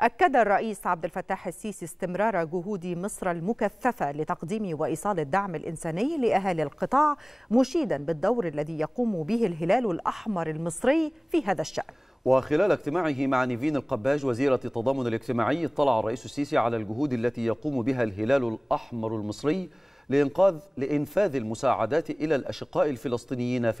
أكد الرئيس عبد الفتاح السيسي استمرار جهود مصر المكثفة لتقديم وإيصال الدعم الإنساني لأهالي القطاع مشيدا بالدور الذي يقوم به الهلال الأحمر المصري في هذا الشأن. وخلال اجتماعه مع نيفين القباج وزيرة التضامن الاجتماعي اطلع الرئيس السيسي على الجهود التي يقوم بها الهلال الأحمر المصري لإنقاذ لإنفاذ المساعدات إلى الأشقاء الفلسطينيين في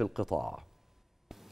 القطاع.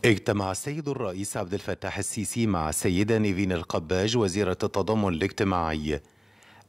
اجتمع السيد الرئيس عبد الفتاح السيسي مع السيدة نيفين القباج وزيرة التضامن الاجتماعي.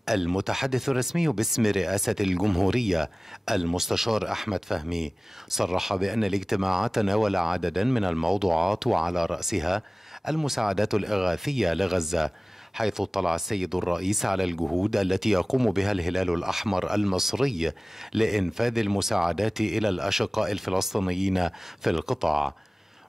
المتحدث الرسمي باسم رئاسة الجمهورية المستشار أحمد فهمي صرح بأن الاجتماع تناول عددا من الموضوعات وعلى رأسها المساعدات الإغاثية لغزة حيث اطلع السيد الرئيس على الجهود التي يقوم بها الهلال الأحمر المصري لإنفاذ المساعدات إلى الأشقاء الفلسطينيين في القطاع.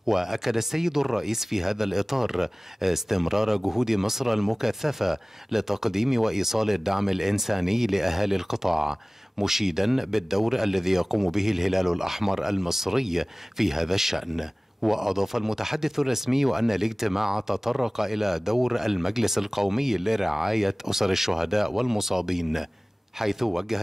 وأكد السيد الرئيس في هذا الإطار استمرار جهود مصر المكثفة لتقديم وإيصال الدعم الإنساني لأهالي القطاع مشيدا بالدور الذي يقوم به الهلال الأحمر المصري في هذا الشأن. وأضاف المتحدث الرسمي أن الاجتماع تطرق إلى دور المجلس القومي لرعاية أسر الشهداء والمصابين. حيث وجه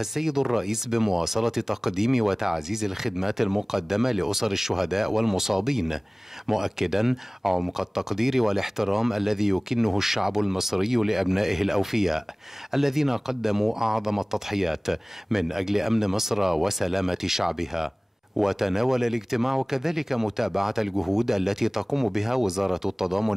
السيد الرئيس بمواصلة تقديم وتعزيز الخدمات المقدمة لأسر الشهداء والمصابين مؤكدا عمق التقدير والاحترام الذي يكنه الشعب المصري لأبنائه الأوفياء الذين قدموا أعظم التضحيات من أجل أمن مصر وسلامة شعبها. وتناول الاجتماع كذلك متابعة الجهود التي تقوم بها وزارة التضامن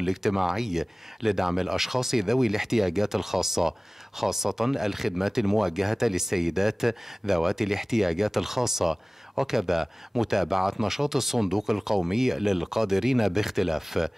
الاجتماعي لدعم الأشخاص ذوي الاحتياجات الخاصة خاصة الخدمات الموجهة للسيدات ذوات الاحتياجات الخاصة. وكذا متابعة نشاط الصندوق القومي للقادرين باختلاف.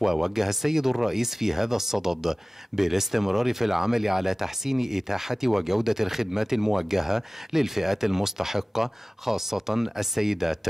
ووجه السيد الرئيس في هذا الصدد بالاستمرار في العمل على تحسين إتاحة وجودة الخدمات الموجهة للفئات المستحقة خاصة السيدات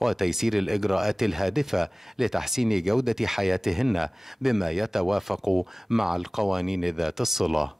وتيسير الإجراءات الهادفة لتحسين جودة حياتهن بما يتوافق مع القوانين ذات الصلة.